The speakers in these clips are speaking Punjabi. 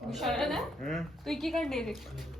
ਸ਼ਰਨ ਹੈ ਹੂੰ। ਤੁਸੀਂ ਕੀ ਕਰਦੇ ਜੇ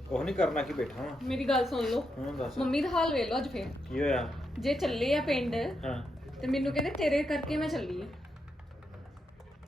ਕੁਛ ਨਹੀਂ ਕਰਨਾ ਕੀ ਬੈਠਾ ਮੇਰੀ ਗੱਲ ਸੁਣ ਲਓ। ਦੱਸ। ਮੰਮੀ ਦਾ ਹਾਲ ਵੇਖ ਲਓ ਅੱਜ ਫੇਰ। ਕੀ ਹੋਇਆ? ਜੇ ਚੱਲੇ ਆ ਪਿੰਡ ਹਾਂ। ਤੇ ਮੈਨੂੰ ਕਹਿੰਦੇ ਤੇਰੇ ਕਰਕੇ ਮੈਂ ਚੱਲੀ ਆ।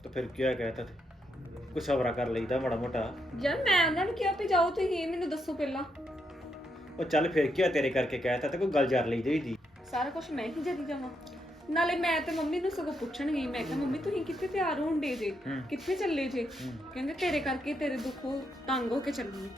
ਤਾਂ ਫਿਰ ਕੀ ਕਹਿਤਾ ਤੇ? ਕੁਛ ਸਬਰਾ ਕਰ ਲਈਦਾ ਮਾੜਾ ਮੋਟਾ। ਯਾਰ ਮੈਂ ਉਹਨਾਂ ਨੂੰ ਕਿਹਾ ਵੀ ਜਾਓ ਤੁਸੀਂ ਮੈਨੂੰ ਦੱਸੋ ਪਹਿਲਾਂ। ਉਹ ਚੱਲ ਫਿਰ ਕੀ ਹੋਇਆ ਤੇਰੇ ਕਰਕੇ ਕਹਿਤਾ ਤੇ ਕੋਈ ਗੱਲ ਜਰ ਲਈ ਦੀ? ਸਾਰਾ ਕੁਝ ਮੈਂ ਹੀ ਜਦੀ ਜਾਵਾਂ। ਨਾਲੇ ਮੈਂ ਤੇ ਮੰਮੀ ਨੂੰ ਸਗੋਂ ਪੁੱਛਣ ਗਈ ਮੈਂ ਕਿਹਾ ਮੰਮੀ ਤੁਸੀਂ ਕਿੱਥੇ ਤਿਆਰ ਹੋਣ ਦੇ ਜੇ। ਕਿੱਥੇ ਚੱਲੇ ਜੇ। ਕਹਿੰਦੇ ਤੇਰੇ ਕਰਕੇ ਤੇਰੇ ਦੁੱਖੋਂ ਤੰਗ ਹੋ ਕੇ ਚੱਲੀ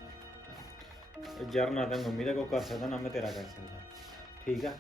ਜਰ ਨਾ ਤਾਂ ਮੰਮੀ ਦਾ ਕੋਈ ਕਰ ਸਕਦਾ ਨਾ ਮੈਂ ਤੇਰਾ ਕਰ ਸਕਦਾ। ਠੀਕ ਆ?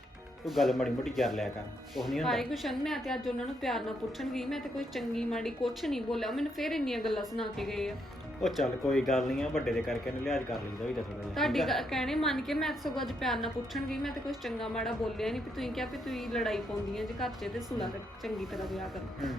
ਤੂੰ ਗੱਲ ਮਾੜੀ ਮੋਟੀ ਕਰ ਲਿਆ ਕਰ ਕੁਛ ਨਹੀਂ ਹੁੰਦਾ। ਗੁਸ਼ਨ ਮੈਂ ਤੇ ਅੱਜ ਉਹਨਾਂ ਨੂੰ ਪਿਆਰ ਨਾਲ ਪੁੱਛਣ ਗਈ ਮੈਂ ਤੇ ਕੋਈ ਚੰਗੀ ਮਾੜੀ ਕੁਛ ਨਹੀਂ ਬੋਲਿਆ। ਮੈਨੂੰ ਫੇਰ ਇੰਨੀਆਂ ਗੱਲਾਂ ਸੁਣਾ ਕੇ ਗਏ ਆ। ਉਹ ਚੱਲ ਕੋਈ ਗੱਲ ਨਹੀਂ ਆ ਵੱਡੇ ਦੇ ਕਰਕੇ ਨੇ ਲਿਹਾਜ਼ ਕਰ ਲਈਦਾ ਹੋਈਦਾ ਥੋੜਾ ਜਿਹਾ ਤੁਹਾਡੀ ਗ- ਕਹਿਣੇ ਮੰਨ ਕੇ ਮੈਂ ਸਗੋਂ ਅੱਜ ਪਿਆਰ ਨਾਲ ਪੁੱਛਣ ਗਈ ਮੈਂ ਤੇ ਕੁਝ ਚੰਗਾ ਮਾੜਾ ਬੋਲਿਆ ਨਹੀਂ ਵੀ ਤੁਸੀਂ ਕਿਹਾ ਵੀ ਤੁਸੀਂ ਲੜਾਈ ਪਾਉਂਦੀਆਂ ਜੇ ਘਰ 'ਚ ਤੇ ਸੁਲਾ ਤੇ ਚੰਗੀ ਤਰ੍ਹਾਂ ਵਿਆਹ ਕਰੋ। ਹੂੰ।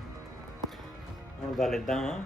ਹੁਣ ਗੱਲ ਇਦਾਂ ਵਾ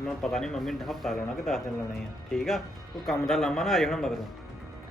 ਮੈਨੂੰ ਪਤਾ ਨਹੀਂ ਮੰਮੀ ਨੇ ਹਫਤਾ ਲਾਉਣਾ ਕਿ 10 ਦਿਨ ਲਾਉਣੇ ਆ ਠੀਕ ਆ? ਕੋਈ ਕੰਮ ਦਾ ਲਾਮਾ ਨਾ ਆ ਜਾਣਾ ਮਗਰੋਂ।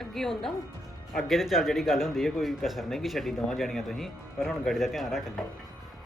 ਅੱਗੇ ਆਉਂਦਾ ਵਾ। ਅੱਗੇ ਤੇ ਚੱਲ ਜਿਹੜੀ ਗੱਲ ਹੁੰਦੀ ਹੈ ਕੋਈ ਕਸਰ ਨਹੀਂ ਕਿ ਛੱਡੀ ਦੋਵਾਂ ਜਾਣੀਆਂ ਤੁਸੀਂ ਪਰ ਹੁਣ ਗੱਡੀ ਦਾ ਧਿਆਨ ਰੱਖ ਲਈ।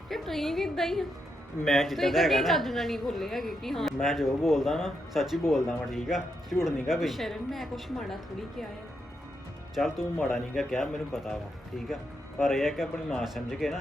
ਕਿ ਤੁਸੀਂ ਵੀ ਇਦਾਂ ਹੀ ਆ। ਮੈਂ ਜਿੱਦਾਂ ਤੁਸੀਂ ਦਾ ਕਦੇ ਹੈਗਾ ਨਾ। ਚੱਜ ਨਾਲ ਨਹੀਂ ਬੋਲੇ ਹੈਗੇ ਕਿ ਹਾਂ। ਮੈਂ ਜੋ ਬੋਲਦਾ ਨਾ ਸੱਚ ਹੀ ਬੋਲਦਾ ਵਾਂ ਠੀਕ ਆ? ਝੂਠ ਨਹੀਂਗਾ ਕੋਈ? ਸ਼ਰਨ ਮੈਂ ਕੁਝ ਮਾੜਾ ਥੋੜੀ ਕਿਹਾ ਆ। ਚੱਲ ਤੂੰ ਮਾੜਾ ਨਹੀਂਗਾ ਕਿਹਾ ਮੈਨੂੰ ਪਤਾ ਵਾ ਠੀਕ ਆ? ਪਰ ਇਹ ਹੈ ਕਿ ਆਪਣੀ ਮਾਂ ਸਮਝ ਕੇ ਨਾ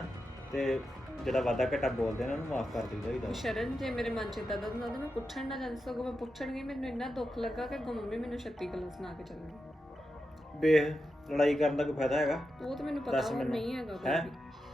ਤੇ ਜਿਹੜਾ ਵਾਦਾ ਘਟਾ ਬੋਲਦੇ ਨੇ ਉਹਨੂੰ ਮਾਫ ਕਰ ਦਿੰਦਾ ਹੀਦਾ ਸ਼ਰਨ ਜੇ ਮੇਰੇ ਮਨ 'ਚ ਇਦਾਂ ਦਾ ਹੁੰਦਾ ਤਾਂ ਮੈਂ ਪੁੱਛਣ ਨਾ ਜਾਂਦੀ ਸਗੋਂ ਮੈਂ ਪੁੱਛਣ ਗਈ ਮੈਨੂੰ ਇੰਨਾ ਦੁੱਖ ਲੱਗਾ ਕਿ ਅੱਗੋਂ ਮੰਮੀ ਮੈਨੂੰ ਛੱਤੀ ਗੱਲਾਂ ਸੁਣਾ ਕੇ ਚੱਲ ਗਈ। ਬੇ ਲੜਾਈ ਕਰਨ ਦਾ ਕੋਈ ਫਾਇਦਾ ਹੈਗਾ? ਉਹ ਤਾਂ ਮੈਨੂੰ ਪਤਾ ਦੱਸ ਉਹ ਮੈਨੂੰ। ਨਹੀਂ ਹੈਗਾ ਕੋਈ ਹੈਂ? ਵੀ।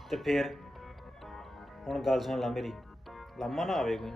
ਤੇ ਫੇਰ? ਹੁਣ ਗੱਲ ਸੁਣ ਲੈ ਮੇਰੀ। ਲਾਮਾ ਨਾ ਆਵੇ ਕੋਈ।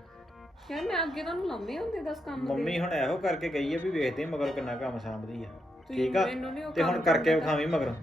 ਯਾਰ ਮੈਂ ਅੱਗੇ ਤੁਹਾਨੂੰ ਲੰਮੇ ਹੁੰਦੇ ਦੱਸ ਕੰਮ ਦੇ। ਮੰਮੀ ਹੁਣ ਇਹੋ ਕਰਕੇ ਗਈ ਹੈ ਵੀ ਵੇਖਦੇ ਮਗਰ ਕਿੰਨਾ ਕੰਮ ਸਾਂਭਦੀ ਆ। ਤੁਸੀਂ ਠੀਕ ਆ? ਮੈਨੂੰ ਨੀ ਉਹ ਤੇ ਹੁਣ ਕਰਕੇ ਦਾ- ਵਿਖਾਵੀਂ ਮਗਰ।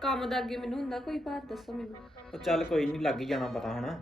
ਕੰਮ ਦਾ ਅੱਗੇ ਮੈਨੂੰ ਹੁੰਦਾ ਕੋਈ ਬਾਤ ਦੱਸੋ ਮੈਨੂੰ। ਉਹ ਚੱਲ ਕੋਈ ਨਹੀਂ ਲੱਗ ਹੀ ਜਾਣਾ ਪਤਾ ਹੁਣ।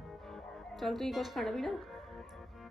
ਚਲ ਤੁਸੀਂ ਕੁਝ ਖਾਣਾ ਵੀ ਨਾ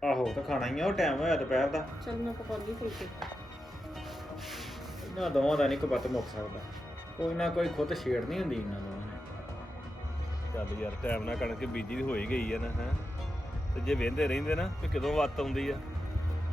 ਆਹੋ ਤਾਂ ਖਾਣਾ ਹੀ ਆ ਉਹ ਟਾਈਮ ਹੋਇਆ ਦੁਪਹਿਰ ਦਾ। ਚਲ ਮੈਂ ਪਕਾਉਂਦੀ ਫੁਲਕੇ। ਇਹਨਾਂ ਦੋਵਾਂ ਦਾ ਨਹੀਂ ਕੋਈ ਬੱਤ ਮੁੱਕ ਸਕਦਾ। ਕੋਈ ਨਾ ਕੋਈ ਖੁੱਤ ਛੇੜ ਨਹੀਂ ਹੁੰਦੀ ਇਹਨਾਂ ਦੋਵਾਂ ਨੇ। ਚੱਲ ਯਾਰ ਟਾਈਮ ਨਾਲ ਕਣਕ ਬੀਜੀ ਦੀ ਹੋ ਹੀ ਗਈ ਆ ਨਾ ਹੈ? ਤੇ ਜੇ ਵੇਂਦੇ ਰਹਿੰਦੇ ਨਾ ਕਿ ਕਦੋਂ ਵੱਤ ਆਉਂਦੀ ਆ?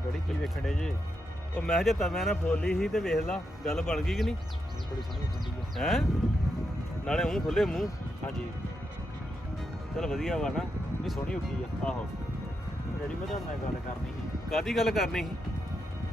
ਬੜੀ ਕੀ ਵੇਖਣ ਜੇ। ਉਹ ਮੈਂ ਜੇ ਤਵੇਂ ਨਾ ਫੋਲੀ ਸੀ ਤੇ ਵੇਖ ਲਾ ਗੱਲ ਬਣ ਗਈ ਕਿ ਨਹੀਂ? ਬੜੀ ਸੋਹਣੀ ਖੁੰਡੀ ਆ। ਹੈ? ਨਾਲੇ ਮੂੰਹ ਖੁੱਲੇ ਮੂੰਹ। ਹਾਂਜੀ। ਚੱਲ ਵਧੀਆ ਵਾ ਨਾ। ਨਹੀਂ ਸੋਹਣੀ ਉੱਗੀ ਆ। ਆਹੋ। ਡੈਡੀ ਮੈਂ ਤੁਹਾਡੇ ਨਾਲ ਗੱਲ ਕਰਨੀ ਸੀ। ਕਾਦੀ ਗੱਲ ਕਰਨੀ ਸੀ?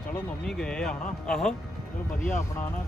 ਚਲੋ ਮੰਮੀ ਗਏ ਆ ਹਨਾ। ਆਹੋ। ਚਲੋ ਵਧੀਆ ਆਪਣਾ ਨਾ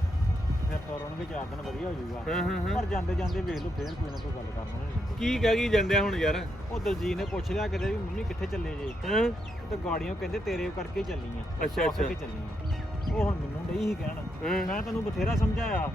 ਫਿਰ ਤੁਰਨਗੇ ਚਾਰ ਦਿਨ ਵਧੀਆ ਹੋ ਜਾਊਗਾ। ਹਾਂ ਹਾਂ ਹਾਂ। ਪਰ ਜਾਂਦੇ ਜਾਂਦੇ ਵੇਖ ਲਓ ਫੇਰ ਕੋਈ ਨਾ ਕੋਈ ਗੱਲ ਕਰਨ ਨੂੰ ਕੀ ਕਹਿ ਗਈ ਜਾਂਦਿਆ ਹੁਣ ਯਾਰ? ਉਹ ਦਲਜੀਤ ਨੇ ਪੁੱਛ ਲਿਆ ਕਿਤੇ ਵੀ ਮੰਮੀ ਕਿੱਥੇ ਚੱਲੇ ਜੇ? ਹਾਂ? ਉਹ ਤਾਂ ਗਾੜੀਆਂ ਕਹਿੰਦੇ ਤੇਰੇ ਕਰਕੇ ਚੱਲੀ ਆ ਅੱਛਾ, ਕੇ ਅੱਛਾ। ਚੱਲੀ ਆ ਉਹ ਹੁਣ ਮੈਨੂੰ ਨਹੀਂ ਹੀ ਕਹਿਣ। ਮੈਂ ਤੈਨੂੰ ਬਥੇਰਾ ਸਮਝਾਇਆ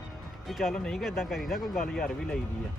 ਵੀ ਚੱਲ ਨਹੀਂ ਕਿ ਇਦਾਂ ਕਰੀਦਾ ਕੋਈ ਗੱਲ ਯਾਰ ਵੀ ਲਈਦੀ ਆ।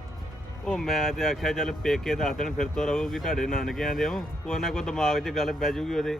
ਉਹ ਮੈਂ ਤੇ ਆਖਿਆ ਚੱਲ ਪੇਕੇ ਦੱਸ ਦਿਨ ਫਿਰ ਤੋਂ ਰਹੂਗੀ ਤੁਹਾਡੇ ਨਾਨਕਿਆਂ ਦੇ ਉਹ ਕੋਈ ਨਾ ਕੋਈ ਦਿਮਾਗ 'ਚ ਗੱਲ ਪੈ ਜੂਗੀ ਉਹਦੇ।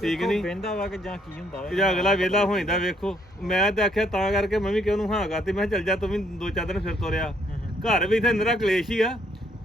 ਠੀਕ ਨਹੀਂ ਬਹਿੰਦਾ ਵਾ ਕਿ ਜਾਂ ਕੀ ਹੁੰਦਾ ਵਾ ਕਿ ਜਾਂ ਅਗਲਾ ਵੇਲਾ ਹੋ ਜਾਂਦਾ ਵੇਖੋ। ਮੈਂ ਤੇ ਆਖਿਆ ਤਾਂ ਕਰਕੇ ਮੈਂ ਵੀ ਕਿ ਉਹਨੂੰ ਹਾਂ ਕਰਤੀ ਮੈਂ ਕਿਹਾ ਚੱਲ ਜਾ ਤੂੰ ਵੀ ਦੋ ਚਾਰ ਦਿਨ ਫਿਰ ਤੁਰਿਆ। ਹੂੰ, ਹੂੰ। ਘਰ ਵੀ ਇੱਥੇ ਨਰਾ ਕਲੇਸ਼ ਹੀ ਆ।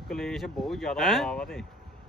ਕਲੇਸ਼ ਬਹੁਤ ਜ਼ਿਆਦਾ ਹੈਂ? ਪਾਵਾ ਤੇ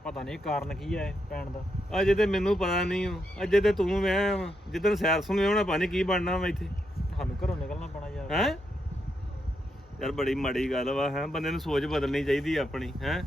ਪਤਾ ਨਹੀਂ ਕਾਰਨ ਕੀ ਹੈ ਪੈਣ ਦਾ। ਅਜੇ ਤੇ ਮੈਨੂੰ ਪਤਾ ਨਹੀਂ ਓ ਅਜੇ ਤੇ ਤੂੰ ਮੈਂ ਜਿੱਦਣ ਸੈਰ ਸੁਣ ਆਉਣਾ ਪਾਣੀ ਕੀ ਬਣਨਾ ਵਾ ਇੱਥੇ। ਸਾਨੂੰ ਘਰੋਂ ਨਿਕਲਣਾ ਪੈਣਾ ਯਾਰ। ਹੈ? ਯਾਰ ਬੜੀ ਮਾੜੀ ਗੱਲ ਵਾ ਹੈ? ਬੰਦੇ ਨੂੰ ਸੋਚ ਬਦਲਣੀ ਚਾਹੀਦੀ ਆ ਆਪਣੀ ਹੈ?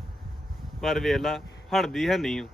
ਪਰ ਵੇਖ ਲਾ ਹਟਦੀ ਹੈ ਨਹੀਂ ਉਹ।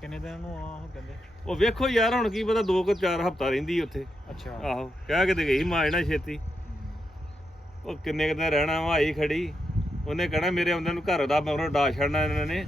ਕਿੰਨੇ ਦਿਨ ਨੂੰ ਆਉਣਾ ਉਹ ਕਹਿੰਦੇ? ਉਹ ਵੇਖੋ ਯਾਰ ਹੁਣ ਕੀ ਪਤਾ ਦੋ ਕੁ ਚਾਰ ਹਫ਼ਤਾ ਰਹਿੰਦੀ ਉੱਥੇ। ਅੱਛਾ। ਆਹੋ ਕਹਿ ਕੇ ਤੇ ਗਈ ਮਾਂ ਇਹਨਾਂ ਛੇਤੀ। ਉਹ ਕਿੰਨੇ ਕੁ ਦਿਨ ਰਹਿਣਾ ਵਾ ਆਈ ਖੜੀ। ਉਹਨੇ ਕਹਣਾ ਮੇਰੇ ਆਉਂਦਿਆਂ ਨੂੰ ਘਰ ਦਾ ਮਗਰੋਂ ਡਾ ਛੱਡਣਾ ਇਹਨਾਂ ਨੇ।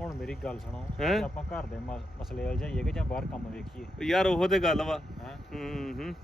ਹੁਣ ਮੇਰੀ ਗੱਲ ਸੁਣੋ ਹੈਂ? ਕਿ ਆਪਾਂ ਘਰ ਦੇ ਮ- ਮਸਲੇ ਵੱਲ ਜਾਈਏ ਕਿ ਜਾਂ ਬਾਹਰ ਕੰਮ ਵੇਖੀਏ? ਯਾਰ ਉਹੋ ਤੇ ਗੱਲ ਵਾ। ਹਾਂ? ਹੂੰ ਹੂੰ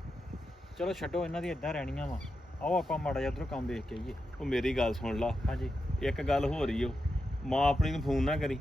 ਚਲੋ ਛੱਡੋ ਇਹਨਾਂ ਦੀ ਇਦਾਂ ਰਹਿਣੀਆਂ ਵਾ। ਆਓ ਆਪਾਂ ਮਾੜਾ ਜਿਹਾ ਉਧਰੋਂ ਕੰਮ ਵੇਖ ਕੇ ਆਈਏ। ਉਹ ਮੇਰੀ ਗੱਲ ਸੁਣ ਲਾ। ਹਾਂਜੀ। ਇੱਕ ਗੱਲ ਹੋ ਰਹੀ ਓ। ਮਾਂ ਆਪਣੀ ਨੂੰ ਫੋਨ ਨਾ ਕਰੀ।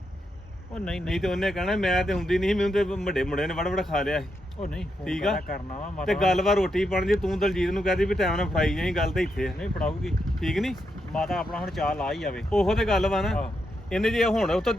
ਉਹ ਨਹੀਂ ਨਹੀਂ। ਨਹੀਂ ਤੇ ਉਹਨੇ ਕਹਣਾ ਮੈਂ ਤੇ ਹੁੰਦੀ ਨਹੀਂ ਮੈਨੂੰ ਤੇ ਵੱਡੇ ਮੁੰਡੇ ਨੇ ਵੜ ਵੜ ਖਾ ਲਿਆ ਸੀ। ਉਹ ਨਹੀਂ ਠੀਕ ਆ। ਕਰਿਆ ਕਰਨਾ ਵਾ ਮਾਤਾ ਤੇ ਗੱਲ ਵਾ ਰੋਟੀ ਪਾਣ ਦੀ ਤੂੰ ਦਲਜੀਤ ਨੂੰ ਕਹਦੀ ਵੀ ਟਾਈਮ ਨਾਲ ਫੜਾਈ ਜਾਈ ਗੱਲ ਤੇ ਇੱਥੇ ਆ। ਨਹੀਂ ਫੜਾਊਗੀ। ਠੀਕ ਨਹੀਂ? ਮਾਤਾ ਆਪਣਾ ਹੁਣ ਚਾਹ ਲਾ ਹੀ ਜਾਵੇ ਉਹੋ ਤੇ ਗੱਲ ਵਾ ਨਾ। ਆਹ, ਇਹਨੇ ਜੇ ਹੁਣ ਉੱਥੋਂ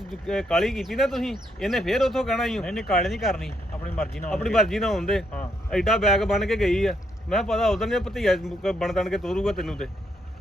ਕਾਲੀ ਕੀਤੀ ਨਾ ਤੁਸੀਂ ਇਹਨੇ ਫੇਰ ਉੱਥੋਂ ਕਹਿਣਾ ਹੀ ਨਹੀਂ ਨਹੀਂ ਕਾਲੇ ਨਹੀਂ ਕਰਨੀ ਆਪਣੀ ਮਰਜ਼ੀ ਨਾਲ ਆਪਣੀ ਆਉਣਗੇ। ਮਰਜ਼ੀ ਨਾਲ ਆਉਂਦੇ। ਹਾਂ। ਐਡਾ ਬੈਗ ਬਣ ਕੇ ਗਈ ਆ। ਮੈਂ ਪਤਾ ਉਧਰ ਨੇ ਭਤੀਆ ਬਣ ਤਣ ਕੇ ਤੋਰੂਗਾ ਤੈਨੂੰ ਤੇ।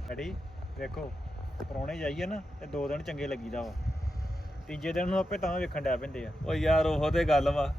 ਡੈਡੀ ਵੇਖੋ ਪਰੌਣੇ ਜਾਈਏ ਨਾ ਤੇ ਦੋ ਦਿਨ ਚੰਗੇ ਲੱਗੀਦਾ ਵਾ। ਤੀਜੇ ਦਿਨ ਨੂੰ ਆਪੇ ਤਾਂ ਵੇਖਣ ਡਿਆ ਪੈਂਦੇ ਆ। ਉਹ ਯਾਰ ਉਹੋ ਤੇ ਗੱਲ ਵਾ।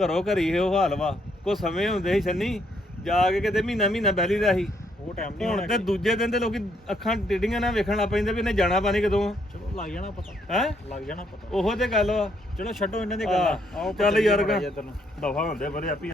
ਘਰੋਂ ਘਰੀ ਇਹ ਹਾਲ ਵਾ। ਕੋ ਸਮੇਂ ਹੁੰਦੇ ਸੀ ਛੰਨੀ ਜਾ ਕੇ ਕਿਤੇ ਮਹੀਨਾ ਮਹੀਨਾ ਬਹਿਲੀ ਦਾ ਸੀ। ਉਹ ਟਾਈਮ ਨਹੀਂ ਹੁਣ ਤੇ ਦੂਜੇ ਦਿਨ ਤੇ ਲੋਕੀ ਅੱਖਾਂ ਟੇਡੀਆਂ ਨਾਲ ਵੇਖਣ ਲੱਗ ਪੈਂਦੇ ਵੀ ਇਹਨੇ ਜਾਣਾ ਪਾਣੀ ਕਦੋਂ ਚਲੋ ਲੱਗ ਜਾਣਾ ਪਤਾ। ਹੈ? ਲੱਗ ਜਾਣਾ ਪਤਾ। ਉਹੋ ਤੇ ਗੱਲ ਵਾ। ਚਲੋ ਛੱਡੋ ਇਹਨਾਂ ਦੀ ਗੱਲਾਂ। ਆਓ ਚੱਲ ਯਾਰ ਦਫਾ ਹੁੰਦੇ ਬਰੇ ਆਪੀ।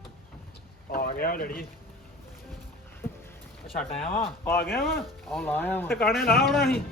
ਆ ਗਿਆ ਡੈਡੀ ਛੱਡ ਆਇਆ ਵਾ ਆ ਗਿਆ ਵਾ। ਆਹ ਲਾਇਆ ਵਾ। ਟਿਕਾਣੇ ਲਾ ਆਉਣਾ ਸੀ?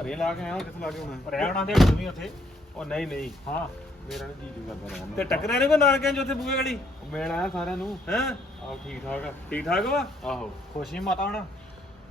ਘਰੇ ਲਾ ਕੇ ਆਇਆ ਕਿੱਥੇ ਲਾ ਕੇ ਆਉਣਾ? ਰਹਿਣਾ ਦੇ ਤੂੰ ਵੀ ਉੱਥੇ? ਉਹ ਨਹੀਂ ਨਹੀਂ। ਹਾਂ। ਮੇਰਾ ਨਹੀਂ ਜੀ ਕਰਦਾ ਰਹਿਣ ਤੇ ਟੱਕਰਿਆ ਨੇ ਕੋ ਨਾਨਕਿਆਂ ਚ ਉੱਥੇ ਬੂਏ ਗੜੀ ਮਿਲ ਆਇਆ ਸਾਰਿਆਂ ਨੂੰ। ਹੈ? ਆਹ ਠੀਕ ਠਾਕ ਆ। ਠੀਕ ਠਾਕ ਵਾ? ਆਹੋ। ਖੁਸ਼ੀ ਮਾਤਾ ਹੁਣ?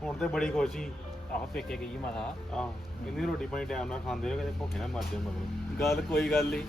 ਹੁਣ ਤੇ ਬੜੀ ਖੁਸ਼ੀ ਆਹੋ ਪੇਕੇ ਗਈ ਮਾਤਾ। ਆਹੋ ਕਿੰਨੀ ਰੋਟੀ ਪਾਣੀ ਟਾਈਮ ਨਾਲ ਖਾਂਦੇ ਹੋ ਕਦੇ ਭੁੱਖੇ ਨਾ ਮਰਦੇ ਮਗਰ। ਗੱਲ ਕੋਈ ਗੱਲ ਨਹੀਂ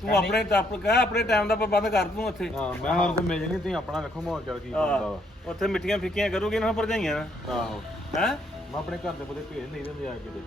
ਤੂੰ ਆਪਣੇ ਟੱਪ ਕਹਿ ਆਪਣੇ ਟਾਈਮ ਦਾ ਪ੍ਰਬੰਧ ਕਰ ਤੂੰ ਉੱਥੇ। ਹਾਂ ਮੈਂ ਹੋਰ ਤੇ ਮੇਜ ਨਹੀਂ ਤੁਸੀਂ ਆਪਣਾ ਵੇਖੋ ਮਾਹੌਲ ਚੱਲ ਕੀ ਵਾ। ਉੱਥੇ ਮਿੱਠੀਆਂ ਫਿੱਕੀਆਂ ਕਰੋਗੇ ਨਾ ਭਰਜਾਈਆਂ। ਆਹੋ। ਹੈ? ਮੈਂ ਆਪਣੇ ਘਰ ਦੇ ਬੁਦੇ ਭੇਜ ਨਹੀਂ ਦਿੰਦੇ ਆ ਕਿਤੇ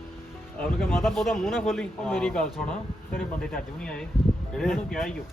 ਉਹਨੂੰ ਕਹ ਮਾਤਾ ਬਹੁਤਾ ਮੂੰਹ ਨਾ ਖੋਲੀ। ਉਹ ਮੇਰੀ ਗੱਲ ਸੁਣ। ਤੇਰੇ ਬੰਦੇ ਅੱਜ ਵੀ ਨਹੀਂ ਆਏ। ਇਹਨਾਂ ਨੂੰ ਕਿਹਾ ਹੀ ਓ।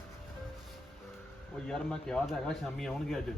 ਉਹ ਯਾਰ ਮੈਂ ਕਿਹਾ ਤਾਂ ਹੈਗਾ ਸ਼ਾਮੀ ਆਉਣਗੇ ਅੱਜ।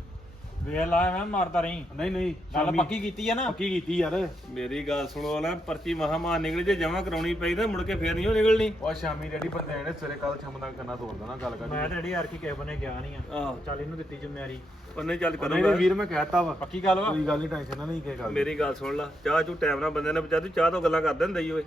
ਵੇਖ ਲਾ ਮੈਂ ਮਾਰਦਾ ਰਹੀ। ਨਹੀਂ ਨਹੀਂ ਗੱਲ ਸ਼ਾਮੀ ਪੱਕੀ ਕੀਤੀ ਆ ਨਾ? ਪੱਕੀ ਕੀਤੀ ਯਾਰ। ਮੇਰੀ ਗੱਲ ਸੁਣੋ ਨਾ ਪਰਚੀ ਮਹਾਮਾਨ ਨਿਕਲ ਜੇ ਜਮਾ ਕਰਾਉਣੀ ਪਈ ਤਾਂ ਮੁੜ ਕੇ ਫੇਰ ਨਹੀਂ ਉਹ ਨਿਕਲਣੀ। ਉਹ ਸ਼ਾਮੀ ਡੈਡੀ ਬੰਦੇ ਆਣੇ ਸਵੇਰੇ ਕੱਲ ਸ਼ਾਮ ਤੱਕ ਕੰਨਾ ਤੋੜ ਦੇਣਾ ਗੱਲ ਕਰ। ਮੈਂ ਤੇ ਜਿਹੜੀ ਯਾਰ ਕੀ ਕਿਸੇ ਬੰਨੇ ਗਿਆ ਨਹੀਂ ਆ। ਆਹੋ। ਚੱਲ ਇਹਨੂੰ ਦਿੱਤੀ ਜ਼ਿੰਮੇਵਾਰੀ। ਉਹਨੇ ਚੱਲ ਨਹੀਂ ਕਰੂਗਾ। ਨਹੀਂ ਵੀਰ ਮੈਂ ਕਹਿਤਾ ਵਾ। ਪੱਕੀ ਗੱਲ ਵਾ? ਕੋਈ ਗੱਲ ਨਹੀਂ ਟੈਨਸ਼ਨ ਨਾ ਨਹੀਂ ਕਿਸੇ ਗੱਲ। ਮੇਰੀ ਗੱਲ ਸੁਣ ਲੈ ਚਾਹ ਚੂ ਟਾਈਮ ਨਾਲ ਬੰਦੇ ਨੇ ਬਚਾ ਤੂੰ ਚਾਹ ਤੋਂ ਗੱਲਾਂ ਕਰਦੇ ਹੁੰਦੇ ਹੀ ਓਏ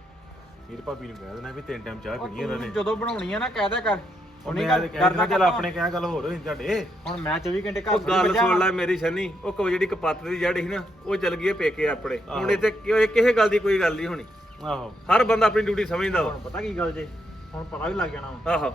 ਵੀਰ ਭਾਬੀ ਨੂੰ ਕਹਿ ਦੇਣਾ ਵੀ ਤਿੰਨ ਟਾਈਮ ਚਾਹ ਪੀਣੀ ਇਹਨਾਂ ਨੇ। ਜਦੋਂ ਬਣਾਉਣੀ ਆ ਨਾ ਕਹਿ ਦਿਆ ਕਰ। ਉਹਨੇ ਗੱਲ ਕਰਨਾ ਚੱਲ ਆਪਣੇ ਕਹਿ ਗੱਲ ਹੋਰ ਹੋਈ ਤੁਹਾਡੇ। ਹੁਣ ਮੈਂ 24 ਘੰਟੇ ਘਰ ਉਹ ਗੱਲ ਸੁਣ। ਲੈ ਮੇਰੀ ਸ਼ਨੀ ਉਹ ਕੋ ਜਿਹੜੀ ਕਪੱਤ ਦੀ ਜੜ ਸੀ ਨਾ ਉਹ ਚੱਲ ਗਈ ਹੈ ਪੇਕੇ ਆਪਣੇ। ਹੁਣ। ਇੱਥੇ ਕਿਉਂ- ਕਿਸੇ ਗੱਲ ਦੀ ਕੋਈ ਗੱਲ ਨਹੀਂ ਹੋਣੀ। ਆਹੋ। ਹਰ ਬੰਦਾ ਆਪਣੀ ਡਿਊਟੀ ਸਮਝਦਾ ਵਾ। ਹੁਣ ਪਤਾ ਕੀ ਗੱਲ ਜੇ ਹੁਣ ਪਤਾ ਵੀ ਲੱਗ ਜਾਣਾ ਵਾ। ਆਹੋ।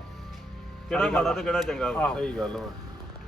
ਕਿਹੜਾ ਮਾੜਾ ਤੇ ਕਿਹੜਾ ਚੰਗਾ ਵਾ। ਸਹੀ ਗੱਲ ਵਾ।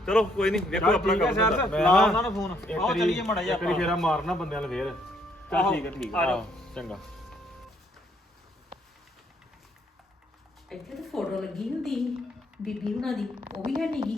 ਚਲੋ ਕੋਈ ਨਹੀਂ ਵੇਖੋ ਆਪਣਾ ਕੰਮ ਸਰ ਲਾ ਨਾ ਉਹਨਾਂ ਨੂੰ ਫੋਨ। ਆਓ ਚਲੀਏ ਮੜਾ ਜਾ ਫੇਰਾ ਮਾਰਨਾ ਬੰਦਿਆਂ ਨਾਲ ਫੇਰ। ਚੱਲ ਠੀਕ ਹੈ ਠੀਕ ਹੈ। ਆਹੋ, ਚੰਗਾ। ਇੱਥੇ ਤਾਂ ਫੋਟੋ ਲੱਗੀ ਹੁੰਦੀ ਸੀ, ਬੀਬੀ ਹੁਣਾਂ ਦੀ, ਉਹ ਵੀ ਹੈ ਨੀਗੀ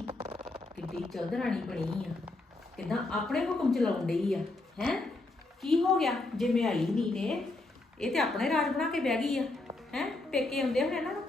ਕਿੱਡੀ ਚੌਧਰਾਣੀ ਬਣੀ ਆ। ਕਿਦਾਂ ਆਪਣੇ ਹੁਕਮ ਚਲਾਉਣ ਡਈ ਆ, ਹੈ? ਕੀ ਹੋ ਗਿਆ? ਜੇ ਮੈਂ ਆਈ ਨਹੀਂ ਨੇ ਇਹ ਤੇ ਆਪਣੇ ਰਾਜ ਬਣਾ ਕੇ ਬਹਿ ਗਈ ਆ, ਹੈ? ਪੇਕੇ ਆਉਂਦੇ ਹੋਣੇ ਇਹਨਾਂ ਨੂੰ?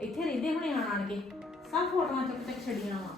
ਇੱਥੇ ਰਹਿੰਦੇ ਹੋਣੇ ਆਣ ਆਣ ਕੇ? ਸਭ ਫੋਟੋਆਂ ਚੁੱਕ ਚੁੱਕ ਛੜੀਆਂ ਵਾ।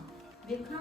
ਦੇਖਾਂ,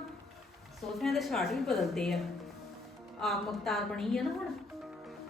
ਸੋਫਿਆਂ ਦੇ ਸ਼ਾਟ ਵੀ ਬਦਲਦੇ ਆ। ਆਪ ਮੁਖਤਾਰ ਬਣੀ ਆ ਨਾ ਹੁਣ।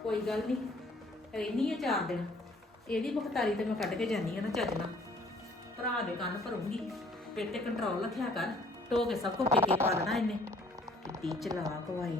ਕੋਈ ਗੱਲ ਨਹੀਂ ਰਹਿਨੀ ਆ ਚਾਰ ਦਿਨ। ਇਹਦੀ ਮੁਖਤਾਰੀ ਤੇ ਮੈਂ ਕੱਢ ਕੇ ਜਾਨੀ ਆ ਨਾ ਚੱਜ ਨਾਲ। ਭਰਾ ਦੇ ਕੰਨ ਭਰੂੰਗੀ। ਫਿਰ ਤੇ ਕੰਟਰੋਲ ਰੱਖਿਆ ਕਰ। ਟੋ ਕੇ ਸਭ ਕੋ ਪੇਕੇ ਪਾ ਦੇਣਾ ਇਹਨੇ। ਕਿੱਡੀ ਚਲਾਕ ਵਾਏ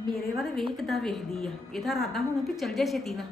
ਮੇਰੇ ਵੱਲ ਵੇਖ ਕਿਦਾਂ ਵੇਖਦੀ ਆ। ਇਹਦਾ ਇਰਾਦਾ ਹੋਣਾ ਵੀ ਚੱਲ ਜਾ ਛੇਤੀ ਨਾ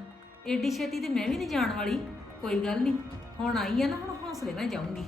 ਏਡੀ ਛੇਤੀ ਤੇ ਮੈਂ ਵੀ ਨਹੀਂ ਜਾਣ ਵਾਲੀ। ਕੋਈ ਗੱਲ ਨਹੀਂ। ਹੁਣ ਆਈ ਆ ਨਾ ਹੁਣ ਹੌਸਲੇ ਨਾਲ ਜਾਊਂਗੀ।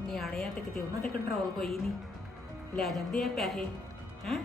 ਨਿਆਣੇ ਆ ਤੇ ਕਿਤੇ ਉਹਨਾਂ ਤੇ ਕੰਟਰੋਲ ਕੋਈ ਨਹੀਂ। ਲੈ ਜਾਂਦੇ ਆ ਪੈਸੇ ਹੈ?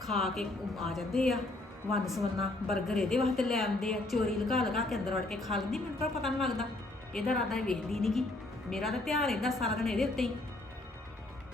ਖਾ ਕੇ ਆ ਜਾਂਦੇ ਆ। ਵੰਨ ਸਵੰਨਾ 버ਗਰ ਇਹਦੇ ਵਾਸਤੇ ਲੈ ਆਉਂਦੇ ਆ। ਚੋਰੀ ਲਗਾ ਲਗਾ ਕੇ ਅੰਦਰ ਵੜ ਕੇ ਖਾ ਲੈਂਦੀ। ਮੈਨੂੰ ਤਾਂ ਪਤਾ ਨਹੀਂ ਲੱਗਦਾ। ਇਹਦਾ ਰਾਦਾ ਇਹ ਵੇਖਦੀ ਨਹੀਂਗੀ ਮੇਰਾ ਤਾਂ ਧਿਆਨ ਰਹਿੰਦਾ ਸਾਰਾ ਦਿਨ ਇਹਦੇ ਉੱਤੇ ਹੀ।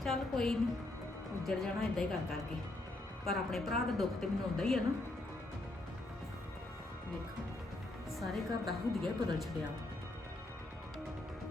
ਚੱਲ ਕੋਈ ਨਹੀਂ ਉੱਜੜ ਜਾਣਾ ਇਦਾਂ ਹੀ ਕਰ ਕਰਕੇ। ਪਰ ਆਪਣੇ ਭਰਾ ਦਾ ਦੁੱਖ ਤੇ ਮੈਨੂੰ ਆਉਂਦਾ ਹੀ ਆ ਨਾ। ਵੇਖੋ, ਸਾਰੇ ਘਰ ਦਾ ਹੁਲੀਆ ਹੀ ਬਦਲ ਛੱਡਿਆ।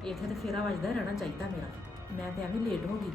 ਇੱਥੇ ਤੇ ਫੇਰਾ ਵੱਜਦਾ ਰਹਿਣਾ ਚਾਹੀਦਾ ਮੇਰਾ। ਮੈਂ ਤੇ ਐਵੇਂ ਲੇਟ ਹੋ ਗਈ।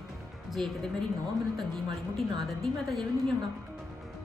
ਜੇ ਕਿਤੇ ਮੇਰੀ ਨੌਂ ਮੈਨੂੰ ਤੰਗੀ ਮਾੜੀ ਮੋਟੀ ਨਾ ਦਿੰਦੀ, ਮੈਂ ਤਾਂ ਜੇ ਵੀ ਨਹੀਂ ਆਉਣਾ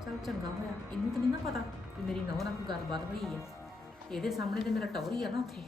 ਚਲ ਚੰਗਾ ਹੋਇਆ। ਇਹਨੂੰ ਤਾਂ ਨਹੀਂ ਨਾ ਪਤਾ ਕਿ ਮੇਰੀ ਨੌਂ ਨਾਲ ਕੋਈ ਗੱਲਬਾਤ ਹੋਈ ਹੈ ਇਹਦੇ ਸਾਹਮਣੇ ਤੇ ਮੇਰਾ ਟੌਰ ਹੀ ਆ ਨਾ ਉੱਥੇ।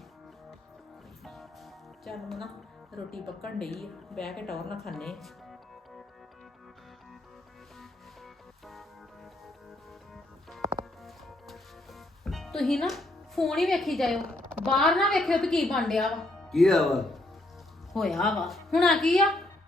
ਚੱਲ ਮੈਂ ਨਾ ਰੋਟੀ ਪੱਕਣ ਡਈ ਆ ਬਹਿ ਕੇ ਟੌਰ ਨਾ ਖਾਣੇ ਤੁਸੀਂ ਨਾ ਫੋਨ ਹੀ ਵੇਖੀ ਜਾਇਓ ਬਾਹਰ ਨਾ ਵੇਖਿਓ ਵੀ ਕੀ ਬਣ ਡਿਆ ਵਾ। ਕੀ ਆ ਵਾ? ਹੋਇਆ ਵਾ। ਹੁਣ ਆ ਕੀ ਆ?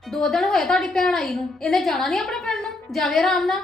ਦੋ ਦਿਨ ਹੋਏ ਤੁਹਾਡੀ ਭੈਣ ਆਈ ਨੂੰ ਇਹਨੇ ਜਾਣਾ ਨਹੀਂ ਆਪਣੇ ਪਿੰਡ ਨੂੰ? ਜਾਵੇ ਆਰਾਮ ਨਾਲ।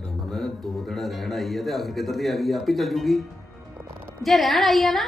ਰਮਨ ਦੋ ਦਿਨ ਰਹਿਣ ਆਈ ਆ ਤੇ ਆਖਰ ਕਿੱਧਰ ਦੀ ਆ ਗਈ? ਆਪੇ ਚੱਲ ਜੂਗੀ। ਜੇ ਰਹਿਣ ਆਈ ਆ ਨਾ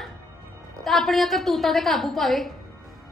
ਤਾਂ ਆਪਣੀਆਂ ਕਰਤੂਤਾਂ ਤੇ ਕਾਬੂ ਪਾਵੇ।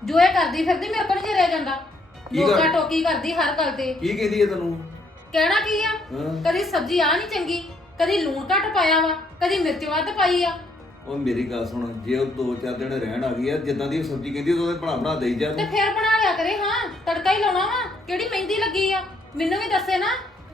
ਜੋ ਇਹ ਕਰਦੀ ਫਿਰਦੀ ਮੇਰੇ ਕੋਲ ਨਹੀਂ ਰਹਿ ਜਾਂਦਾ। ਕੀ ਕਰ- ਲੋਕਾਂ ਟੋਕੀ ਕਰਦੀ ਹਰ ਗੱਲ ਤੇ। ਕੀ ਕਹਿੰਦੀ ਹੈ ਤੈਨੂੰ? ਕਹਿਣਾ ਕੀ ਆ? ਹਾਂ। ਕਦੀ ਸਬਜ਼ੀ ਆ ਨਹੀਂ ਚੰਗੀ ਕਦੀ ਲੂਣ ਘੱਟ ਪਾਇਆ ਵਾ ਕਦੀ ਮਿਰਚ ਵੱਧ ਪਾਈ ਆ। ਉਹ ਮੇਰੀ ਗੱਲ ਸੁਣ ਜੇ ਉਹ ਦੋ ਚਾਰ ਦਿਨ ਰਹਿਣ ਆ ਗਈ ਆ ਜਿੱਦਾਂ ਦੀ ਉਹ ਸਬਜ਼ੀ ਕਹਿੰਦੀ ਉਹਦੇ ਬਣਾ ਬਣਾ ਦੇਈ ਜਾ ਤੇ। ਤੂੰ ਫੇਰ ਬਣਾ ਲਿਆ ਕਰੇ ਹਾਂ ਤੜਕਾ ਹੀ ਲਾਉਣਾ ਵਾ ਕਿਹੜੀ ਮਹਿੰਦੀ ਲੱਗੀ ਆ? ਮੈਨੂੰ ਵੀ ਦੱਸੇ ਨਾ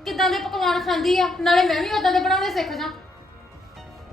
ਕਿੱਦਾਂ ਦੇ ਪਕਵਾਨ ਖਾਂਦੀ ਆ ਨਾਲੇ ਮੈਂ ਵੀ ਉਦਾਂ ਦੇ ਬਣਾਉਣੇ ਸਿੱਖ ਜਾ।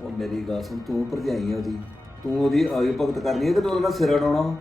ਉਹ ਮੇਰੀ ਗੱਲ ਸੁਣ ਤੂੰ ਭਰਜਾਈ ਆ ਉਹਦੀ। ਤੂੰ ਉਹਦੀ ਆਈ ਭਗਤ ਕਰਨੀ ਹੈ ਕਿ ਤੂੰ ਉਹਦਾ ਸਿਰ ਅਡਾਉਣਾ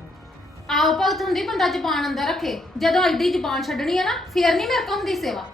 ਆਓ ਭਗਤ ਹੁੰਦੀ ਬੰਦਾ ਜ਼ਬਾਨ ਅੰਦਰ ਰੱਖੇ। ਜਦੋਂ ਐਡੀ ਜ਼ਬਾਨ ਛੱਡਣੀ ਆ ਨਾ ਫੇਰ ਨਹੀਂ ਮੇਰੇ ਕੋਲ ਹੁੰਦੀ ਸੇਵਾ।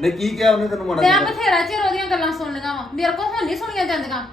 ਨੇ ਕੀ ਕਿਹਾ ਉਹਨੇ ਤੈਨੂੰ ਮਾੜਾ ਮੈਂ ਜਿਹਾ? ਬਥੇਰਾ ਚਿਰ ਉਹਦੀਆਂ ਗੱਲਾਂ ਸੁਣ ਲਈਆਂ ਵਾ। ਮੇਰੇ ਕੋਲ ਹੁਣ ਨਹੀਂ ਸੁਣੀਆਂ ਜਾਂਦੀਆਂ।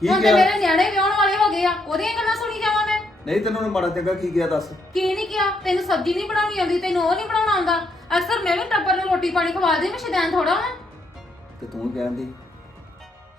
ਕੀ ਹੁਣ ਤੇ ਕਿਹਾ? ਮੇਰੇ ਨਿਆਣੇ ਵਿਆਹਣ ਵਾਲੇ ਹੋ ਗਏ ਆ। ਉਹਦੀਆਂ ਗੱਲਾਂ ਸੁਣੀ ਜਾਵਾਂ ਮੈਂ। ਨਹੀਂ ਤੈਨੂੰ ਉਹਨੇ ਮਾੜਾ ਚੰਗਾ ਕੀ ਕਿਹਾ ਦੱਸ? ਕੀ ਨਹੀਂ ਕਿਹਾ? ਤੈਨੂੰ ਸਬਜ਼ੀ ਨਹੀਂ ਬਣਾਉਣੀ ਆਉਂਦੀ ਤੈਨੂੰ ਉਹ ਨਹੀਂ ਬਣਾਉਣਾ ਆਉਂਦਾ। ਅਕਸਰ ਮੈਂ ਵੀ ਟੱਬਰ ਨੂੰ ਰੋਟੀ ਪਾਣੀ ਖਵਾ ਦੇ ਮੈਂ ਸ਼ੈਦਾਨ ਥੋੜਾ ਵਾਂ। ਤੇ ਤੂੰ ਕਹਿੰਦੀ?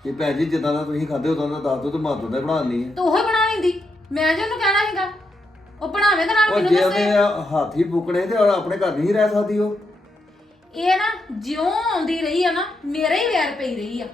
ਕਿ ਭੈਣ ਜੀ ਜਿੱਦਾਂ ਦਾ ਤੁਸੀਂ ਖਾਂਦੇ ਉਦਾਂ ਦਾ ਦੱਸ ਦੋ ਤੇ ਮਾਤੋਂ ਦਾ ਬਣਾ ਲੈਣੀ ਹੈ ਤੂੰ ਉਹ ਬਣਾ ਲੈਂਦੀ। ਮੈਂ ਜੇ ਉਹਨੂੰ ਕਹਿਣਾ ਸੀਗਾ ਉਹ ਬਣਾਵੇ ਤੇ ਨਾਲ ਉਹ ਮੈਨੂੰ ਜੇ ਦੱਸੇ। ਉਹਨੇ ਹੱਥ ਹੀ ਫੂਕਣੇ ਤੇ ਆਪਣੇ ਘਰ ਨਹੀਂ ਰਹਿ ਸਕਦੀ ਉਹ। ਇਹ ਨਾ ਜਿਉਂ ਆਉਂਦੀ ਰਹੀ ਆ ਨਾ ਮੇਰੇ ਹੀ ਵੈਰ ਪਈ ਰਹੀ ਆ।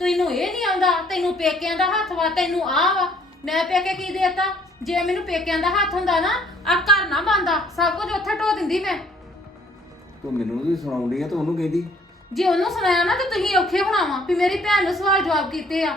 ਤੈਨੂੰ ਇਹ ਨਹੀਂ ਆਉਂਦਾ ਤੈਨੂੰ ਪੇਕਿਆਂ ਦਾ ਹੱਥ ਵਾ ਤੈਨੂੰ ਆ ਵਾ। ਮੈਂ ਪੇਕੇ ਕੀ ਦੇਤਾ? ਜੇ ਮੈਨੂੰ ਪੇਕਿਆਂ ਦਾ ਹੱਥ ਹੁੰਦਾ ਨਾ ਆ ਘਰ ਨਾ ਬੰਦਾ ਸਭ ਕੁਝ ਉੱਥੇ ਢੋ ਦਿੰਦੀ ਮੈਂ। ਤੂੰ ਮੈਨੂੰ ਵੀ ਸੁਣਾਉਂਦੀ ਆ ਤੇ ਉਹਨੂੰ ਕਹਿੰਦੀ। ਜੇ ਉਹਨੂੰ ਸੁਣਾਇਆ ਨਾ ਤੇ ਤੁਸੀਂ ਔਖੇ ਹੋਣਾ ਵਾ ਵੀ ਮੇਰੀ ਭੈਣ ਨੂੰ ਸਵਾਲ ਜਵਾਬ ਕੀਤੇ ਆ।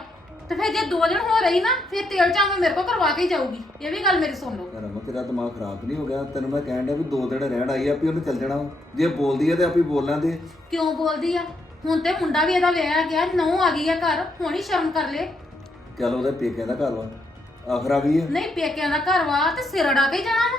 ਤੇ ਫਿਰ ਜੇ ਦੋ ਦਿਨ ਹੋ ਰਹੀ ਨਾ ਫਿਰ ਤੇਲ ਚਾਵੇਂ ਮੇਰੇ ਕੋਲ ਕਰਵਾ ਕੇ ਹੀ ਜਾਊਗੀ। ਇਹ ਵੀ ਗੱਲ ਮੇਰੀ ਸੁਣ ਲਓ। ਰਮਨ ਤੇਰਾ ਦਿਮਾਗ ਖਰਾਬ ਨਹੀਂ ਹੋ ਗਿਆ? ਤੈਨੂੰ ਮੈਂ ਕਹਿਣ ਡਿਆ ਵੀ ਦੋ ਦਿਨ ਰਹਿਣ ਆਈ ਆ ਵੀ ਉਹਨੇ ਚੱਲ ਜਾਣਾ ਵਾ। ਜੇ ਬੋਲਦੀ ਆ ਤੇ ਆਪੇ ਬੋਲ ਲੈਂਦੇ। ਕਿਉਂ ਬੋਲਦੀ ਆ? ਹੁਣ ਤੇ ਮੁੰਡਾ ਵੀ ਇਹਦਾ ਵਿਆਹਿਆ ਗਿਆ ਨੌ ਆ ਗਈ ਆ ਘਰ ਹੁਣ ਹੀ ਸ਼ਰਮ ਕਰ ਲੈ। ਚੱਲ ਉਹਦੇ ਪੇਕਿਆਂ ਦਾ ਘਰ ਵਾ। ਆਖਰ ਆ ਗਈ ਆ? ਨਹੀਂ ਪੇਕਿਆਂ ਦਾ ਘਰ ਵਾ ਤੇ ਸਿਰ ਅੜਾ ਕੇ ਜਾਣਾ ਵਾ।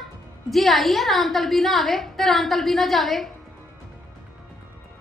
ਜੇ ਆਈ ਹੈ ਰਾਮ ਤਲਬੀ ਨਾ ਆਵੇ ਤੇ ਰਾਮ ਤਲਬੀ ਨਾ ਜਾਵੇ।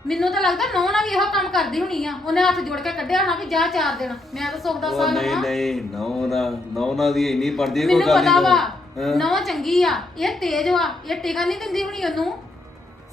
ਮੈਨੂੰ ਤਾਂ ਲੱਗਦਾ ਨੌ ਨਾਲ ਵੀ ਇਹੋ ਕੰਮ ਕਰਦੀ ਹੋਣੀ ਆ। ਉਹਨੇ ਹੱਥ ਜੋੜ ਕੇ ਕੱਢਿਆ ਹੋਣਾ ਵੀ ਜਾ ਚਾਰ ਦੇਣਾ ਮੈਂ ਤਾਂ ਸੁੱਖ ਦਾ ਉਹ ਸਾਹ ਨਹੀਂ ਲਵਾਂ ਨਹੀਂ ਨੌ ਨਾ ਨੌ ਨਾ ਦੀ ਇੰਨੀ ਪੜਦੀ ਕੋਈ ਮੈਨੂੰ ਗੱਲ ਪਤਾ ਵਾ ਨਹੀਂ। ਨੌ ਚੰਗੀ ਆ ਇਹ ਤੇਜ਼ ਵਾ ਇਹ ਟਿਕਾ ਨਹੀਂ ਦਿੰਦੀ ਹੋਣੀ ਉਹਨੂੰ।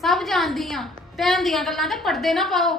ਸਭ ਜਾਣਦੀ ਆ ਭੈਣ ਦੀਆਂ ਗੱਲਾਂ ਤੇ ਪਰਦੇ ਨਾ ਪਾਓ।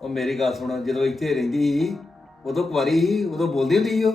ਉਹ ਮੇਰੀ ਗੱਲ ਸੁਣ ਜਦੋਂ ਇੱਥੇ ਰਹਿੰਦੀ ਸੀ ਉਦੋਂ ਕੁਵਾਰੀ ਸੀ ਉਦੋਂ ਬੋਲਦੀ ਹੁੰਦੀ ਸੀ ਉਹ?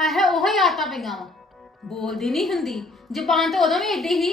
ਹੈ ਹੈ ਉਹੋ ਹੀ ਆਦਤਾਂ ਪਈਆਂ ਵਾ। ਬੋਲਦੀ ਨਹੀਂ ਹੁੰਦੀ। ਜ਼ਬਾਨ ਤੇ ਉਦੋਂ ਵੀ ਏਡੀ ਹੀ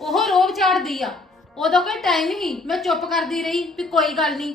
ਉਹ ਰੋਬ ਝਾੜਦੀ ਆ। ਉਦੋਂ ਕੋਈ ਟਾਈਮ ਹੀ ਮੈਂ ਚੁੱਪ ਕਰਦੀ ਰਹੀ ਵੀ ਕੋਈ ਗੱਲ ਨਹੀਂ।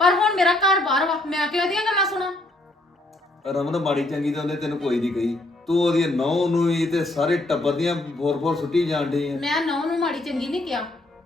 ਪਰ ਹੁਣ ਮੇਰਾ ਘਰ ਬਾਹਰ ਵਾ ਮੈਂ ਕਿਉਂ ਇਹਦੀਆਂ ਗੱਲਾਂ ਸੁਣਾ? ਰਮਨ ਮਾੜੀ ਚੰਗੀ ਤਾਂ ਉਹਨੇ ਤੈਨੂੰ ਕੋਈ ਨਹੀਂ ਕਹੀ। ਤੂੰ ਉਹਦੀ ਨੌ ਨੂੰ ਹੀ ਤੇ ਸਾਰੇ ਟੱਬਰ ਦੀਆਂ ਫੋਰ ਫੋਰ ਸੁੱਟੀ ਜਾਣ ਡਈ ਆ। ਮੈਂ ਨੌ ਨੂੰ ਮਾੜੀ ਚੰਗੀ ਨਹੀਂ ਕਿਹਾ।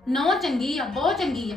ਨੌ ਚੰਗੀ ਆ ਬਹੁਤ ਚੰਗੀ ਆ।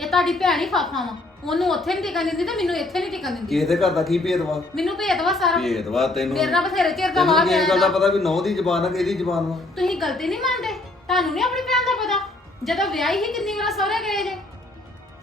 ਇਹ ਤੁਹਾਡੀ ਭੈਣ ਹੀ ਫਾਫਾ ਵਾ। ਉਹਨੂੰ ਉੱਥੇ ਨਹੀਂ ਟਿਕਣ ਦਿੰਦੀ ਤੇ ਮੈਨੂੰ ਇੱਥੇ ਨਹੀਂ ਟਿਕਣ ਦਿੰਦੀ। ਕਿਸੇ ਦੇ ਘਰ ਦਾ ਕੀ ਭੇਦ ਵਾ? ਮੈਨੂੰ ਭੇਦ ਵਾ ਸਾਰਾ। ਭੇਦ ਵਾ ਤੈਨੂੰ। ਮੇਰੇ ਨਾਲ ਬਥੇਰੇ ਚਿਰ ਦਾ ਤੈਨੂੰ ਵਾ ਕੀ ਇਹ ਗੱਲ ਦਾ ਪਤਾ ਵੀ ਨੌ ਦੀ ਜ਼ਬਾਨ ਆ ਕਿ ਇਹਦੀ ਜ਼ਬਾਨ ਵਾ? ਤੁਸੀਂ ਗਲਤੀ ਨਹੀਂ ਮੰਨਦੇ? ਤੁਹਾਨੂੰ ਨਹੀਂ ਆਪਣੀ ਭੈਣ ਦਾ ਪਤਾ? ਜਦੋਂ ਵਿਆਹੀ ਹੀ ਕਿੰਨੀ ਵਾਰ ਸਹੁਰੇ ਗਏ ਜੇ?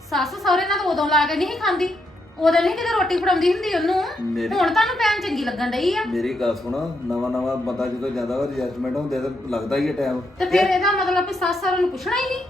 ਸੱਸ ਸਹੁਰੇ ਨਾਲ ਤਾਂ ਉਦੋਂ ਲਾ ਕੇ ਨਹੀਂ ਖਾਂਦੀ। ਉਦੋਂ ਨਹੀਂ ਕਿਤੇ ਰੋਟੀ ਫੜਾਉਂਦੀ ਹੁੰਦੀ ਉਹਨੂੰ? ਮੇਰੀ ਹੁਣ ਤੁਹਾਨੂੰ ਭੈਣ ਚੰਗੀ ਲੱਗਣ ਡਈ ਆ। ਮੇਰੀ ਗੱਲ ਸੁਣ ਨਵਾਂ ਨਵਾਂ ਬੰਦਾ ਜਦੋਂ ਜਾਂਦਾ ਵਾ ਐਡਜਸਟਮੈਂਟ ਹੁੰਦੇ ਤਾਂ ਲੱਗਦਾ ਹੀ ਹੈ ਟਾਈਮ ਤੇ ਫਿਰ ਇਹਦਾ ਮਤਲਬ ਵੀ ਸੱਸ ਸਹੁਰੇ ਨੂੰ ਪੁੱਛਣਾ ਹੀ ਨਹੀਂ?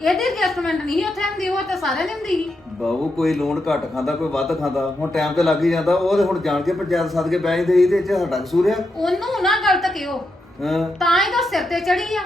ਇਹਦੀ ਐਡਜਸਟਮੈਂਟ ਨਹੀਂ ਉੱਥੇ ਹੁੰਦੀ ਉਹ ਤਾਂ ਸਾਰਿਆਂ ਦੀ ਹੁੰਦੀ ਸੀ। ਬਾਬੂ ਕੋਈ ਲੋਨ ਘੱਟ ਖਾਂਦਾ ਕੋਈ ਵੱਧ ਖਾਂਦਾ ਹੁਣ ਟਾਈਮ ਤੇ ਲੱਗ ਹੀ ਜਾਂਦਾ। ਉਹ ਤੇ ਹੁਣ ਜਾਣ ਕੇ ਪੰਚਾਇਤ ਸੱਦ ਕੇ ਬਹਿ ਜਾਂਦੇ ਇਹਦੇ ਚ ਸਾਡਾ ਕਸੂਰ ਆ। ਉਹਨੂੰ ਨਾ ਗਲਤ ਕਿਉ ਹਾਂ। ਤਾਂ ਹੀ ਤਾਂ ਸਿਰ ਤੇ ਚੜੀ ਆ।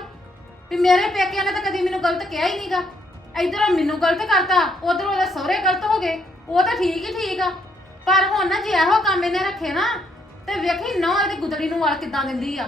ਵੀ ਮੇਰੇ ਪੇਕਿਆਂ ਨੇ ਤਾਂ ਕਦੀ ਮੈਨੂੰ ਗਲਤ ਕਿਹਾ ਹੀ ਨਹੀਂਗਾ ਇਧਰੋਂ ਮੈਨੂੰ ਗਲਤ ਕਰਤਾ ਉਧਰੋਂ ਉਹਦੇ ਸਹੁਰੇ ਗਲਤ ਹੋ ਗਏ। ਉਹ ਤਾਂ ਠੀਕ ਹੀ ਠੀਕ ਆ। ਪਰ ਹੁਣ ਨਾ ਜੇ ਇਹੋ ਕੰਮ ਇਹਨੇ ਰੱਖੇ ਨਾ ਤੇ ਵੇਖੀ ਨਾ ਇਹਦੀ ਗੁਦੜੀ ਨੂੰ ਵਾਲ ਕਿੱਦਾਂ ਦਿੰਦੀ ਆ।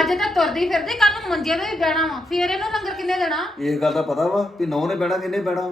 ਅੱਜ ਤਾਂ ਤੁਰਦੀ ਫਿਰਦੀ ਕੱਲ ਨੂੰ ਮੰਜੇ ਤੇ ਵੀ ਬਹਿਣਾ ਵਾ। ਫੇਰ ਇਹਨੂੰ ਲੰਗਰ ਕਿੰਨੇ ਦੇਣਾ? ਇਹ ਗੱਲ ਦਾ ਪਤਾ ਵਾ ਕਿ ਨੌ ਨੇ ਬਹਿਣਾ ਕਿੰਨੇ ਬਹਿਣਾ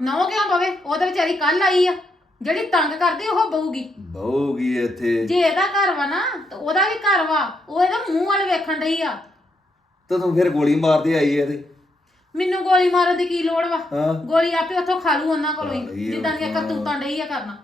ਨੌ ਕਿਉਂ ਪਵੇ? ਉਹ ਤਾਂ ਵਿਚਾਰੀ ਕੱਲ ਆਈ ਆ। ਜਿਹੜੀ ਤੰਗ ਕਰਦੀ ਉਹ ਬਹੂਗੀ। ਬਹੂਗੀ ਇੱਥੇ। ਜੇ ਇਹਦਾ ਘਰ ਵਾ ਨਾ ਤਾਂ ਉਹਦਾ ਵੀ ਘਰ ਵਾ। ਉਹ ਇਹਦਾ ਮੂੰਹ ਵੱਲ ਵੇਖਣ ਡਈ ਆ। ਤੇ ਤੂੰ ਫਿਰ ਗੋਲੀ ਮਾਰਦੇ ਆਈ ਇਹਦੇ ਮੈਨੂੰ ਗੋਲੀ ਮਾਰਨ ਦੀ ਕੀ ਲੋੜ ਵਾ? ਹਾਂ। ਗੋਲੀ ਆਪੇ ਉੱਥੋਂ ਖਾ ਲੂ ਉਹਨਾਂ ਕੋਲੋਂ ਹਾਂ, ਹੀ ਇਹ ਜਿੱਦਾਂ ਦੀਆਂ ਹਾਂ। ਕਰਤੂਤਾਂ ਡਈ ਆ ਕਰਨਾ।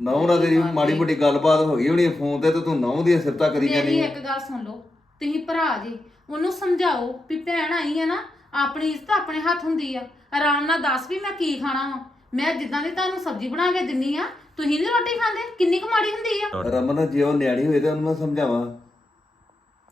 ਨੌ ਤੇਰੀ ਮਾੜੀ ਮੋਟੀ ਗੱਲਬਾਤ ਹੋ ਗਈ ਹੋਣੀ ਫੋਨ ਤੇ ਤੇ ਤੂੰ ਨੌ ਦੀਆਂ ਸਿਫਤਾਂ ਕਰੀ ਮੇਰੀ ਜਾਨੀ ਇੱਕ ਗੱਲ ਸੁਣ ਲਓ। ਤੁਸੀਂ ਭਰਾ ਜੀ ਉਹਨੂੰ ਸਮਝਾਓ ਵੀ ਭੈਣ ਆਈ ਆ ਨਾ ਆਪਣੀ ਇੱਜ਼ਤ ਆਪਣੇ ਹੱਥ ਹੁੰਦੀ ਆ। ਆਰਾਮ ਨਾਲ ਦੱਸ ਵੀ ਮੈਂ ਕੀ ਖਾਣਾ ਵਾ। ਮੈਂ ਜਿੱਦਾਂ ਦੀ ਤੁਹਾਨੂੰ ਸਬਜ਼ੀ ਬਣਾ ਕੇ ਦਿੰਨੀ ਆ ਤੁਸੀਂ ਨਹੀਂ ਰੋਟੀ ਖਾਂਦੇ? ਕਿੰਨੀ ਕੁ ਮਾੜੀ ਹੁੰਦੀ ਆ? ਰਮਨ ਜੇ ਉਹ ਨਿਆਣੀ ਹੋਏ ਤੇ ਉਹਨੂੰ ਮੈਂ ਸਮਝਾਵਾਂ।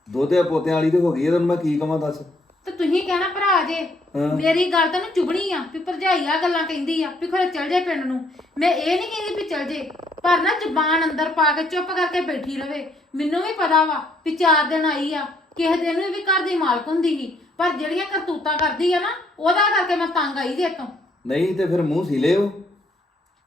ਦੋਤੇ ਪੋਤਿਆਂ ਵਾਲੀ ਤੇ ਹੋ ਗਈ ਤੈਨੂੰ ਮੈਂ ਕੀ ਕਵਾਂ ਦੱਸ? ਤੇ ਤੁਸੀਂ ਕਹਿਣਾ ਭਰਾ ਜੇ ਹਾਂ। ਮੇਰੀ ਗੱਲ ਤੈਨੂੰ ਚੁਗਣੀ ਆ ਵੀ ਭਰਜਾਈ ਆ ਗੱਲਾਂ ਕਹਿੰਦੀ ਆ ਵੀ ਖਰੇ ਚਲ ਜੇ ਪਿੰਡ ਨੂੰ। ਮੈਂ ਇਹ ਨਹੀਂ ਕਹਿੰਦੀ ਵੀ ਚਲ ਜੇ ਪਰ ਨਾ ਜ਼ਬਾਨ ਅੰਦਰ ਪਾ ਕੇ ਚੁੱਪ ਕਰਕੇ ਬੈਠੀ ਰਵੇ। ਮੈਨੂੰ ਵੀ ਪਤਾ ਵਾ ਵੀ ਚਾਰ ਦਿਨ ਆਈ ਆ ਕਿਸੇ ਦਿਨ ਵੀ ਘਰ ਦੀ ਮਾਲਕ ਹੁੰਦੀ ਸੀ ਪਰ ਜਿਹੜੀਆਂ ਕਰਤੂਤਾਂ ਕਰਦੀ ਆ ਨਾ ਉਹਦਾ ਕਰਕੇ ਮੈਂ ਤੰਗ ਆਈ ਜੇ ਤੋਂ ਨਹੀਂ ਤੇ ਫਿਰ ਮੂੰਹ ਸੀ ਲਿਓ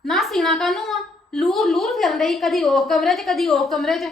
ਨਾ ਸੀਣਾ ਕਾਨੂੰ ਆ? ਲੂਰ ਲੂਰ ਫਿਰਨ ਰਹੀ ਕਦੀ ਉਹ ਕਮਰੇ 'ਚ ਕਦੀ ਉਹ ਕਮਰੇ 'ਚ।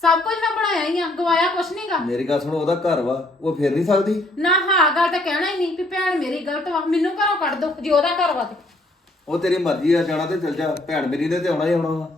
ਸਭ ਕੁਝ ਮੈਂ ਬਣਾਇਆ ਹੀ ਆ ਗਵਾਇਆ ਕੁਛ ਨਹੀਂਗਾ ਮੇਰੀ ਗੱਲ ਸੁਣ ਉਹਦਾ ਘਰ ਵਾ ਉਹ ਫੇਰ ਨਹੀਂ ਸਕਦੀ? ਨਾ ਹਾਂ ਗੱਲ ਤਾਂ ਕਹਿਣਾ ਹੀ ਨਹੀਂ ਵੀ ਭੈਣ ਮੇਰੀ ਗਲਤ ਵਾ ਮੈਨੂੰ ਘਰੋਂ ਕੱਢ ਦੋ ਜੇ ਉਹਦਾ ਘਰ ਵਾ ਤੇ। ਉਹ ਤੇਰੀ ਮਰਜ਼ੀ ਆ ਜਾਣਾ ਤੇ ਚਲ ਜਾ ਭੈਣ ਮੇਰੀ ਨੇ ਤੇ ਆਉਣਾ ਹੀ ਆਉਣਾ ਵਾ।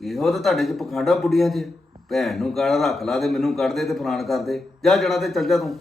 ਇਹੋ ਤਾਂ ਤੁਹਾਡੇ ਚ ਪਖੰਡਾ ਬੁੱਢੀਆਂ ਚ। ਭੈਣ ਨੂੰ ਕਾਲਾ ਰੱਖ ਲਾ ਤੇ ਮੈਨੂੰ ਕੱਢ ਦੇ ਤੇ ਫਲਾਣ ਕਰ ਦੇ। ਜਾ ਜਾਣਾ ਤੇ ਚਲ ਜਾ ਤੂੰ।